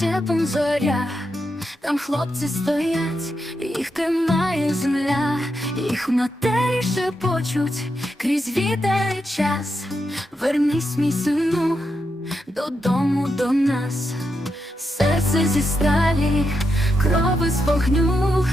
степом зоря, там хлопці стоять, їх тримає земля, їх матері шепочуть крізь вітер час. Вернись, мій сину, додому до нас, серце зі сталі, крови з вогню.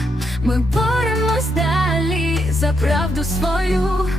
Ми боремось далі за правду свою,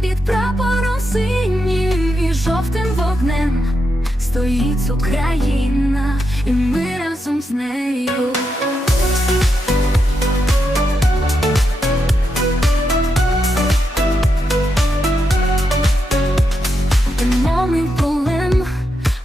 під прапором синім і жовтим вогнем стоїть Україна, і ми разом з нею.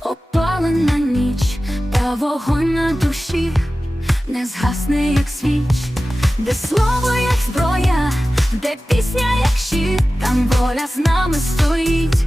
Опалена ніч, та вогонь на душі не згасне, як свіч, де слово, як зброя, де пісня, як щит, там воля з нами стоїть,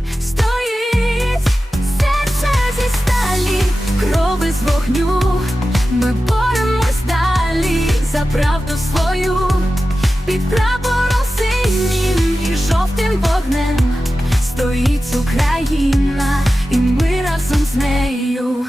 під прапором синім і жовтим вогнем стоїть Україна, і ми разом з нею.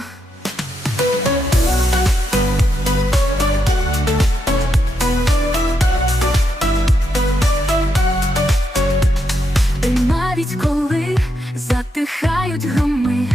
І навіть коли затихають громи,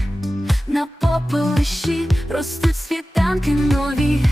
на попелищі ростуть світанки нові,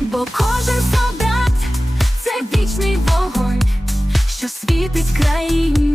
бо кожен світить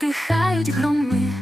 затихають громи,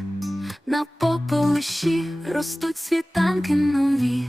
на попелищі ростуть світанки нові.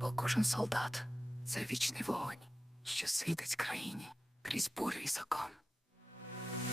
Бо кожен солдат це вічний вогонь, що світить країні крізь бурю і закон.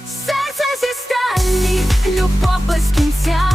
Серце зі сталі, любов без кінця,